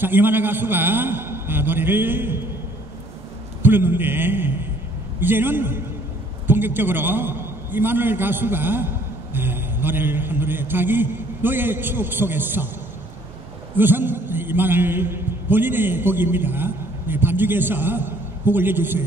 자, 이만한 가수가 아, 노래를 불렀는데 이제는 본격적으로 이만월 가수가 에, 노래를 한 노래 자기 너의 추억 속에서 이것은 이만월 본인의 곡입니다. 네, 반죽해서 곡을 내주세요.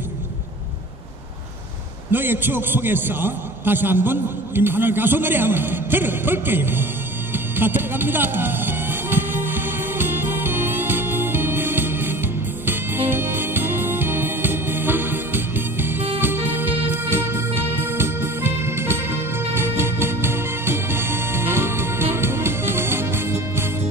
너의 추억 속에서 다시 한번 임하늘 가수 노래 한번 들어볼게요. 자, 들어갑니다.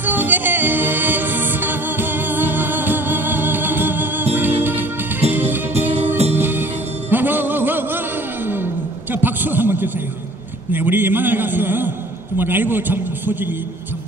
속에서 와와와와 자 박수 한번 주세요. 네 우리 이만월 가수 정말 라이브 참 소질이 참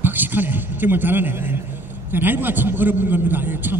박식하네. 정말 잘하네. 네. 자, 라이브가 참 어려운 겁니다. 예, 참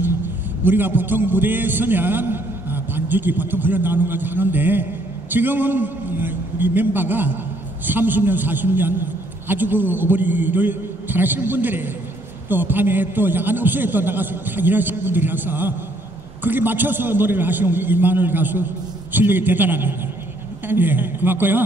우리가 보통 무대에 서면 아, 반죽이 보통 흘러나오는 것이 하는데 지금은 어, 우리 멤버가 30년 40년 아주 그 오버리를 잘하시는 분들이에요. 또 밤에 또 야간 업소에 또 나가서 다 일하시는 분들이라서 거기 맞춰서 노래를 하시는 이만월 가수 실력이 대단합니다. 예, 고맙고요.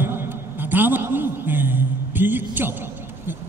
아, 다음은 예, 비익조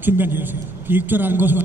준비해 주세요. 비익조라는 것은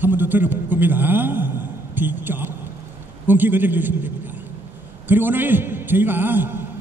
한번 더 들어볼 겁니다. 비익조. 원기 그대로 주시면 됩니다. 그리고 오늘 저희가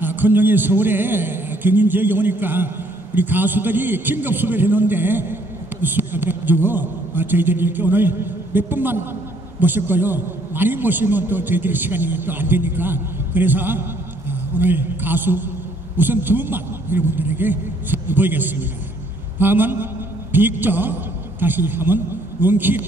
아, 큰종이 서울에 경인 지역에 오니까 우리 가수들이 긴급 수배를 했는데 돼가지고 어, 저희들이 이렇게 오늘 몇 분만 모셨고요. 많이 모시면 또 저희들이 시간이 또 안 되니까 그래서 어, 오늘 가수 우선 두 분만 여러분들에게 보이겠습니다. 다음은 빅저 다시 한번 원키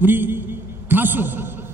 우리 가수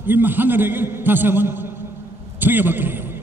임하늘에게 다시 한번 정해볼게요.